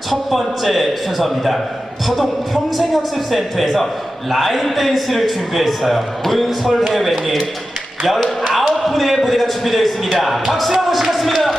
첫 번째 순서입니다. 파동 평생학습센터에서 라인 댄스를 준비했어요. 문설혜회님 19분의 무대가 준비되어 있습니다. 박수로 모시겠습니다.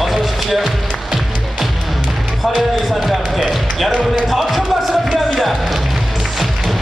어서 오십시오. 화려한 의상과 함께 여러분의 더 큰 박수가 필요합니다.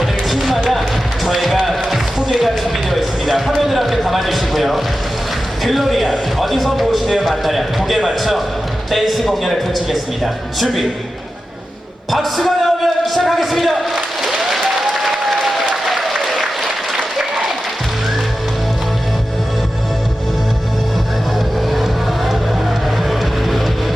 오늘 팀마다 저희가 소개가 준비되어 있습니다. 화면을 함께 담아주시고요. 글로리아 어디서 무엇이 되어 만나냐 곡에 맞춰 댄스 공연을 펼치겠습니다. 준비. 박수가 나오면 시작하겠습니다.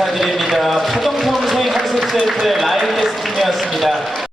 인사드립니다. 파동평생 학습센터의 라인 게스트님이었습니다.